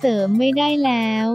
เสริมไม่ได้แล้ว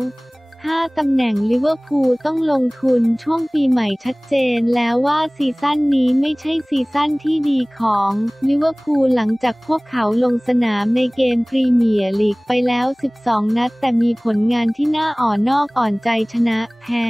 5ตำแหน่งลิเวอร์พูลต้องลงทุนช่วงปีใหม่ชัดเจนแล้วว่าซีซั่นนี้ไม่ใช่ซีซั่นที่ดีของลิเวอร์พูลหลังจากพวกเขาลงสนามในเกมพรีเมียร์ลีกไปแล้ว 12 นัดแต่มีผลงานที่น่าอ่อนนอกอ่อนใจชนะแพ้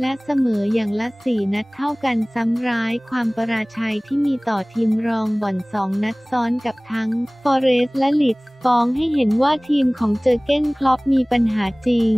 และเสมออย่างละสี่นัดเท่ากันซ้ำร้ายความประราชัยที่มีต่อทีมรองบ่อนสองนัดซ้อนกับทั้งฟอเรสต์และลิดส์ฟ้องให้เห็นว่าทีมของเจอเก้นคลอปมีปัญหาจริง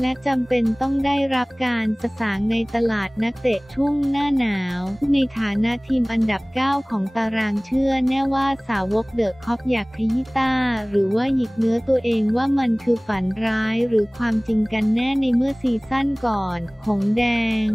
และจำเป็นต้องได้รับการสะสางในตลาดนักเตะช่วงหน้าหนาว ในฐานะทีมอันดับ 9 ของตารางเชื่อแน่ว่าสาวกเดอะ ค็อปอยากขยี้ตาหรือว่าหยิกเนื้อตัวเองว่ามันคือฝันร้ายหรือความจริงกันแน่ในเมื่อซีซั่นก่อนหงแดง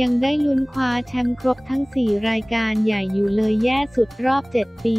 ยังได้ลุ้นคว้าแชมป์ครบทั้ง 4 รายการใหญ่อยู่เลยแย่สุดรอบ 7 ปี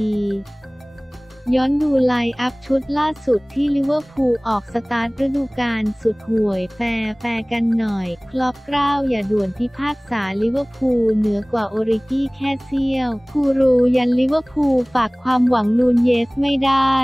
ย้อนดู line-up ชุดล่าสุดที่ลิเวอร์พูลออกสตาร์ทฤดูกาลสุดห่วย แฟร์ๆ กันหน่อย คล็อปป์กร้าวอย่าด่วนพิพากษาลิเวอร์พูลเหนือกว่าโอริกี้แค่เสี้ยวกูรูยันลิเวอร์พูลฝากความหวังนูนเยสไม่ได้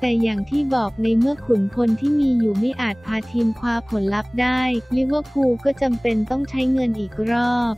แต่อย่างที่บอกในเมื่อขุนพลที่มีอยู่ไม่อาจพาทีมคว้าผลลัพธ์ได้ ลิเวอร์พูลก็จำเป็นต้องใช้เงินอีกรอบ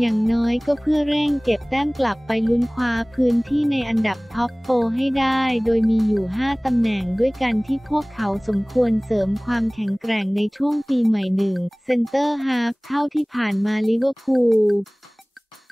อย่างน้อยก็เพื่อเร่งเก็บแต้มกลับไปลุ้นคว้าพื้นที่ในอันดับ top four ให้ได้ โดยมีอยู่ 5 ตำแหน่งด้วยกันที่พวกเขาสมควรเสริมความแข็งแกร่งในช่วงปีใหม่หนึ่งเซนเตอร์ฮาล์ฟเท่าที่ผ่านมาลิเวอร์พูล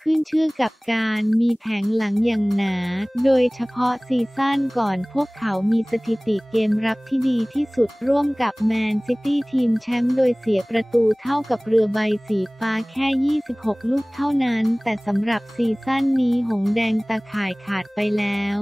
ขึ้นชื่อกับการมีแผงหลังอย่างหนา โดยเฉพาะซีซั่นก่อนพวกเขามีสถิติเกมรับที่ดีที่สุดร่วมกับแมนซิตี้ทีมแชมป์โดยเสียประตูเท่ากับเรือใบสีฟ้าแค่ 26 ลูกเท่านั้น แต่สำหรับซีซั่นนี้หงแดงตาข่ายขาดไปแล้ว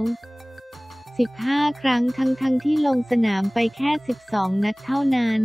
15 ครั้งทั้งทั้งที่ลงสนามไปแค่ 12 นัดเท่านั้น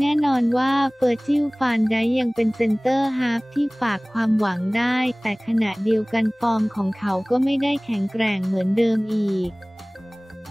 แน่นอนว่าเฟอร์จิลฟานไดค์ยังเป็นเซนเตอร์ฮาล์ฟที่ฝากความหวังได้ แต่ขณะเดียวกันฟอร์มของเขาก็ไม่ได้แข็งแกร่งเหมือนเดิมอีก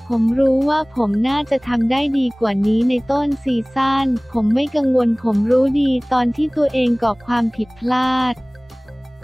ผมรู้ว่าผมน่าจะทำได้ดีกว่านี้ในต้นซีซั่น ผมไม่กังวลผมรู้ดีตอนที่ตัวเองก่อความผิดพลาด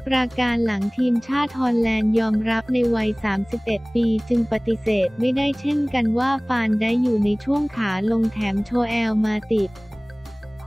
ปราการหลังทีมชาติฮอลแลนด์ยอมรับในวัย 31 ปีจึงปฏิเสธไม่ได้เช่นกันว่าฟานไดค์อยู่ในช่วงขาลงแถมโชแอลมาติป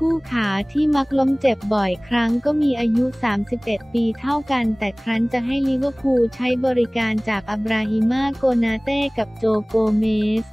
คู่ขาที่มักล้มเจ็บบ่อยครั้งก็มีอายุ 31 ปีเท่ากัน แต่ครั้นจะให้ลิเวอร์พูลใช้บริการจากอิบราฮิมาโกนาเต้กับโจโกเมซ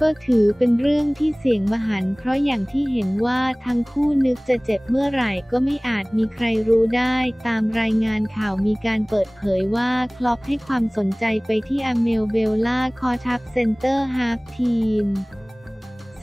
ก็ถือเป็นเรื่องที่เสี่ยงมหันต์ เพราะอย่างที่เห็นว่าทั้งคู่นึกจะเจ็บเมื่อไหร่ก็ไม่อาจมีใครรู้ได้ ตามรายงานข่าวมีการเปิดเผยว่าคล็อปป์ให้ความสนใจไปที่อาร์เมลเบลล่า-ค็อตชัปเซนเตอร์ฮาล์ฟทีม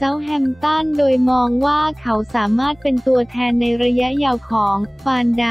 เซาแธมป์ตันโดยมองว่าเขาสามารถเป็นตัวแทนในระยะยาวของฟานไดค์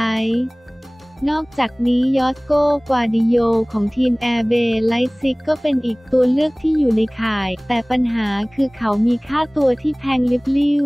นอกจากนี้ยอสโกกวาร์ดิโอลของทีมแอร์เบไลป์ซิกก็เป็นอีกตัวเลือกที่อยู่ในข่าย แต่ปัญหาคือเขามีค่าตัวที่แพงลิบลิ่ว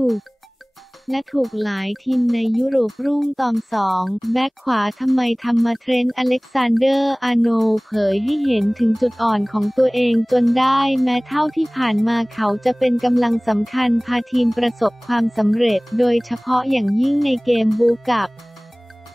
และถูกหลายทีมในยุโรปรุมตอมสองแบ็คขวาทำไปทำมาเทรนต์อเล็กซานเดอร์ อาโนเผยให้เห็นถึงจุดอ่อนของตัวเองจนได้แม้เท่าที่ผ่านมาเขาจะเป็นกำลังสำคัญพาทีมประสบความสำเร็จ โดยเฉพาะอย่างยิ่งในเกมบู๊กับ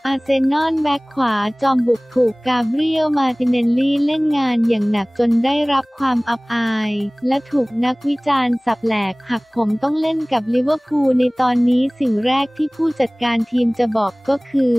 อาร์เซนอลแบ็คขวาจอมบุกถูกกาเบรียลมาติเนลลี่เล่นงานอย่างหนักจนได้รับความอับอาย และถูกนักวิจารณ์สับแหลกหากผมต้องเล่นกับลิเวอร์พูลในตอนนี้สิ่งแรกที่ผู้จัดการทีมจะบอกก็คือ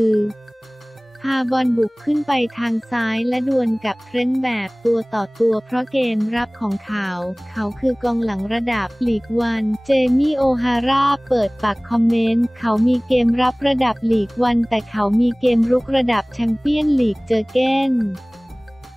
พาบอลบุกขึ้นไปทางซ้ายและดวลกับเทรนต์แบบตัวต่อตัวเพราะเกมรับของเขา เขาคือกองหลังระดับ League One เจมี่โอฮาร่าเปิดปากคอมเมนต์ เขามีเกมรับระดับ League One แต่เขามีเกมรุกระดับแชมเปี้ยนลีกเจอร์เก้น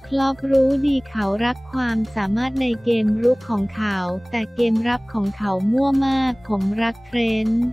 คลอปรู้ดีเขารักความสามารถในเกมรุกของเขา แต่เกมรับของเขามั่วมาก ผมรักเทรนต์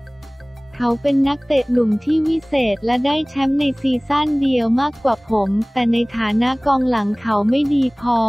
เขาเป็นนักเตะหนุ่มที่วิเศษและได้แชมป์ในซีซั่นเดียวมากกว่าผม แต่ในฐานะกองหลังเขาไม่ดีพอ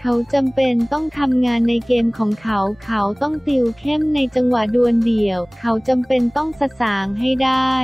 เขาจำเป็นต้องทำงานในเกมของเขา เขาต้องติวเข้มในจังหวะดวลเดี่ยว เขาจำเป็นต้องสสางให้ได้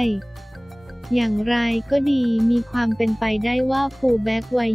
อย่างไรก็ดีมีความเป็นไปได้ว่าฟูลแบ็กวัย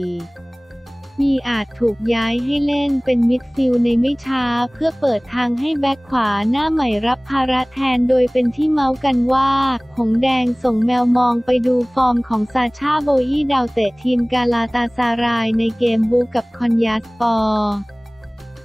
24 ปีอาจถูกย้ายให้เล่นเป็นมิดฟิลด์ในไม่ช้า เพื่อเปิดทางให้แบ็คขวาหน้าใหม่รับภาระแทนโดยเป็นที่เม้าท์กันว่า หงส์แดงส่งแมวมองไปดูฟอร์มของซาชาโบอี้ดาวเตะทีมกาลาตาซารายในเกมบู๊กับคอนยาสปอร์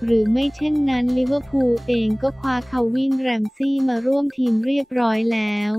หรือไม่เช่นนั้นลิเวอร์พูลเองก็คว้าคัลวินแรมซี่มาร่วมทีมเรียบร้อยแล้ว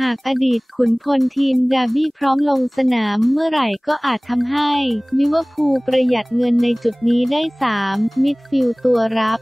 หากอดีตขุนพลทีมดาร์บี้พร้อมลงสนามเมื่อไหร่ก็อาจทำให้ลิเวอร์พูลประหยัดเงินในจุดนี้ได้ 3 มิดฟิลด์ตัวรับ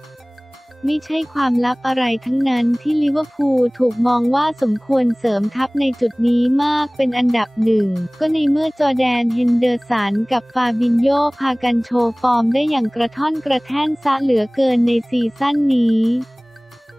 ไม่ใช่ความลับอะไรทั้งนั้นที่ลิเวอร์พูลถูกมองว่าสมควรเสริมทัพในจุดนี้มากเป็นอันดับหนึ่ง ก็ในเมื่อจอร์แดนเฮนเดอร์สันกับฟาบินโยพากันโชว์ฟอร์มได้อย่างกระท่อนกระแท่นซะเหลือเกินในซีซั่นนี้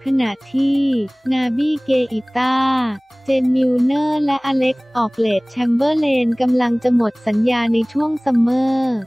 ขณะที่นาบีเกอิต้า เจมส์มิลเนอร์และอเล็กซ์ออกเลดแชมเบอร์เลนกำลังจะหมดสัญญาในช่วงซัมเมอร์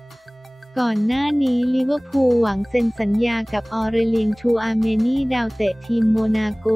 ก่อนหน้านี้ลิเวอร์พูลหวังเซ็นสัญญากับออเรเลียงชูอาร์เมนีดาวเตะทีมโมนาโก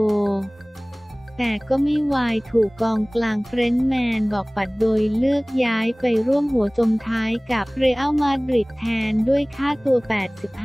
แต่ก็ไม่วายถูกกองกลาง Frenchman บอกปัดโดยเลือกย้ายไปร่วมหัวจมท้ายกับเรอัลมาดริดแทนด้วยค่าตัว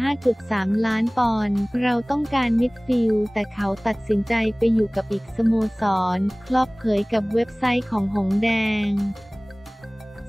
85.3 ล้านปอนด์เราต้องการมิดฟิลด์แต่เขาตัดสินใจไปอยู่กับอีกสโมสร คล็อปเผยกับเว็บไซต์ของหงส์แดง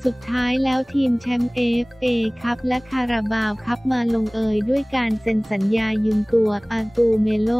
สุดท้ายแล้วทีมแชมป์เอฟเอคัพและคาราบาวคัพมาลงเอยด้วยการเซ็นสัญญายืมตัวอาร์ตูร์เมโล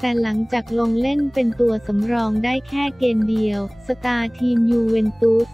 แต่หลังจากลงเล่นเป็นตัวสำรองได้แค่เกมเดียว สตาร์ทีมยูเวนตุส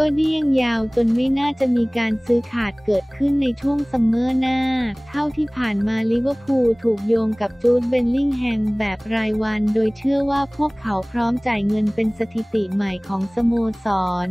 ก็เดี้ยงยาวจนไม่น่าจะมีการซื้อขาดเกิดขึ้นในช่วงซัมเมอร์หน้า เท่าที่ผ่านมาลิเวอร์พูลถูกโยงกับจูดเบลลิงแฮมแบบรายวัน โดยเชื่อว่าพวกเขาพร้อมจ่ายเงินเป็นสถิติใหม่ของสโมสร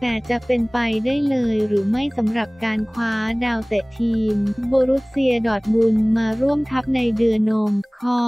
แต่จะเป็นไปได้เลยหรือไม่สำหรับการคว้าดาวเตะทีม โบรุสเซียดอร์ทมุนมาร่วมทัพในเดือนนมคอ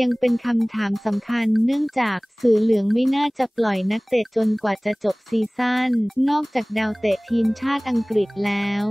ยังเป็นคำถามสำคัญเนื่องจากเสือเหลืองไม่น่าจะปล่อยนักเตะจนกว่าจะจบซีซั่นนอกจากดาวเตะทีมชาติอังกฤษแล้ว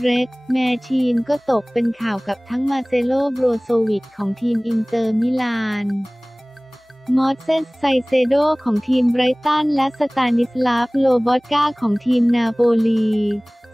Red Machine ก็ตกเป็นข่าวกับทั้งมาร์เซโลโบรโซวิชของทีมอินเตอร์มิลาน มอยเซสไกเซโดของทีมไบรตันและสตานิสลาฟโลบอตกาของทีมนาโปลี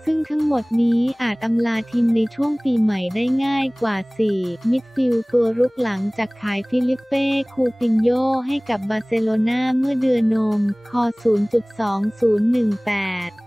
ซึ่งทั้งหมดนี้อาจอำลาทีมในช่วงปีใหม่ได้ง่ายกว่า 4 มิดฟิลด์ตัวรุกหลังจากขายฟิลิปเป้คูตินโญ่ให้กับบาร์เซโลนาเมื่อเดือนนม ค 0.2018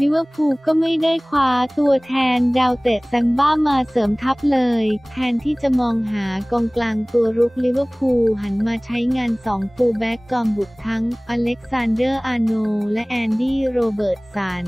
ลิเวอร์พูลก็ไม่ได้คว้าตัวแทนดาวเตะแซมบ้ามาเสริมทัพเลย แทนที่จะมองหากองกลางตัวรุกลิเวอร์พูลหันมาใช้งานสองฟูลแบ็กจอมบุกทั้งอเล็กซานเดอร์อาโนและแอนดี้โรเบิร์ตสัน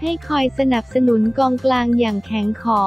ให้คอยสนับสนุนกองกลางอย่างแข็งขอ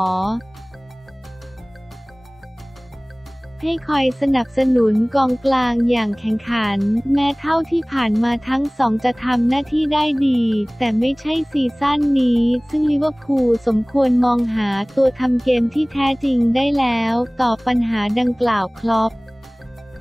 ให้คอยสนับสนุนกองกลางอย่างแข็งขัน แม้เท่าที่ผ่านมาทั้งสองจะทำหน้าที่ได้ดี แต่ไม่ใช่ซีซั่นนี้ ซึ่งลิเวอร์พูลสมควรมองหาตัวทำเกมที่แท้จริงได้แล้ว ต่อปัญหาดังกล่าวคลอป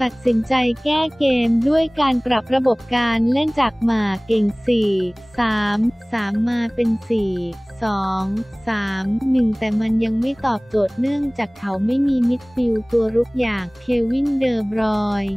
ตัดสินใจแก้เกมด้วยการปรับระบบการเล่นจากหมากเก่ง 4 3 3 มาเป็น 4 2 3 1 แต่มันยังไม่ตอบโจทย์เนื่องจากเขาไม่มีมิดฟิลด์ตัวรุกอย่างเควินเดอร์บรอยน์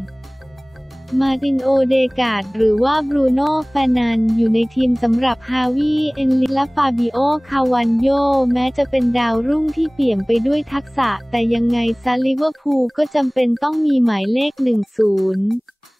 มาร์ตินโอเดกาดหรือว่าบรูโน่แฟร์นันด์สอยู่ในทีมสำหรับฮาร์วีย์เอลเลียตและฟาบิโอ คาร์วัลโญ่ แม้จะเป็นดาวรุ่งที่เปี่ยมไปด้วยทักษะ แต่ยังไงซะลิเวอร์พูลก็จำเป็นต้องมีหมายเลข 10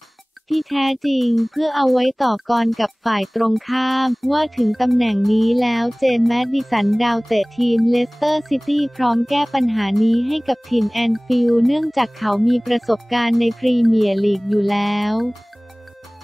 ที่แท้จริงเพื่อเอาไว้ต่อกรกับฝ่ายตรงข้าม ว่าถึงตำแหน่งนี้แล้วเจมส์แมดดิสันดาวเตะทีมเลสเตอร์ซิตี้พร้อมแก้ปัญหานี้ให้กับถิ่นแอนฟิลด์เนื่องจากเขามีประสบการณ์ในพรีเมียร์ลีกอยู่แล้ว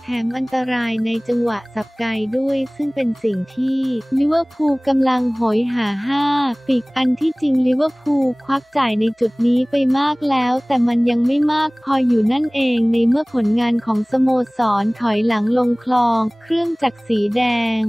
แถมอันตรายในจังหวะสับไกด้วย ซึ่งเป็นสิ่งที่ลิเวอร์พูลกำลังโหยหาห้าปีกอันที่จริงลิเวอร์พูลควักจ่ายในจุดนี้ไปมากแล้ว แต่มันยังไม่มากพออยู่นั่นเองในเมื่อผลงานของสโมสรถอยหลังลงคลอง เครื่องจักรสีแดง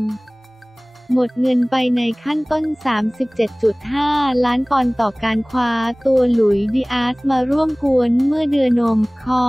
หมดเงินไปในขั้นต้น 37.5 ล้านปอนด์ต่อการคว้าตัวหลุยส์ดิอาซมาร่วมก๊วนเมื่อเดือนนมคอ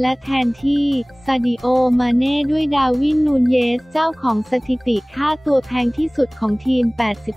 และแทนที่ซาดิโอมาเน่ด้วยดาร์วินนูนเญซเจ้าของสถิติค่าตัวแพงที่สุดของทีม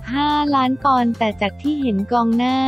85 ล้านปอนด์แต่จากที่เห็นกองหน้า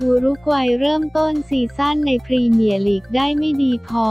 อุรุกวัยเริ่มต้นซีซั่นในพรีเมียร์ลีกได้ไม่ดีพอ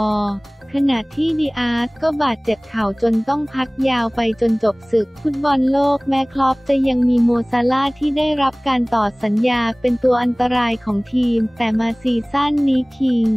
ขณะที่ดีอาร์ตก็บาดเจ็บเข่าจนต้องพักยาวไปจนจบศึกฟุตบอลโลกแม้คลอปจะยังมีโมซาลาห์ที่ได้รับการต่อสัญญาเป็นตัวอันตรายของทีม แต่มาซีซั่นนี้ King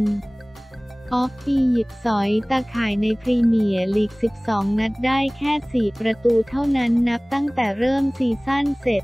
of Egypt สอยตาข่ายในพรีเมียร์ลีก 12 นัดได้แค่ 4 ประตูเท่านั้นนับตั้งแต่เริ่มซีซั่นเสร็จ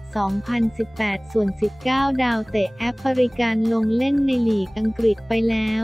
2018 ส่วน 19 ดาวเตะแอฟริกันลงเล่นในลีกอังกฤษไปแล้ว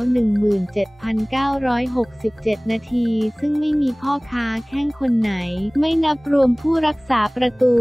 17,967 นาที ซึ่งไม่มีพ่อค้าแข้งคนไหน ไม่นับรวมผู้รักษาประตู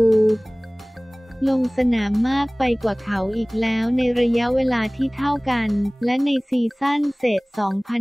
ลงสนามมากไปกว่าเขาอีกแล้วในระยะเวลาที่เท่ากัน และในซีซั่นเศษ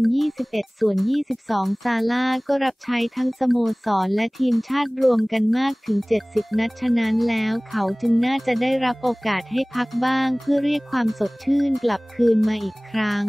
2021 ส่วน 22 ซาร่าก็รับใช้ทั้งสโมสรและทีมชาติรวมกันมากถึง 70 นัดฉะนั้นแล้วเขาจึงน่าจะได้รับโอกาสให้พักบ้าง เพื่อเรียกความสดชื่นกลับคืนมาอีกครั้ง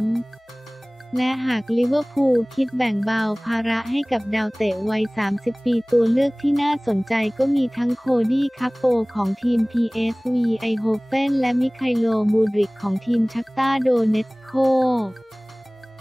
และหากลิเวอร์พูลคิดแบ่งเบาภาระให้กับดาวเตะวัย 30 ปีตัวเลือกที่น่าสนใจก็มีทั้งโคดี้คัปโปของทีม PSV ไอนด์โฮเฟนและมิไคโลมูดริกของทีมชัคตาร์ โดเนตส์ก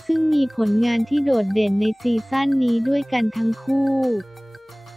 ซึ่งมีผลงานที่โดดเด่นในซีซั่นนี้ด้วยกันทั้งคู่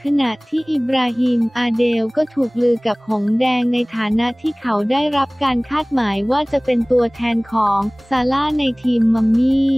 ขณะที่อิบราฮิมอาเดลก็ถูกลือกับหงส์แดงในฐานะที่เขาได้รับการคาดหมายว่าจะเป็นตัวแทนของซาลาห์ในทีมมัมมี่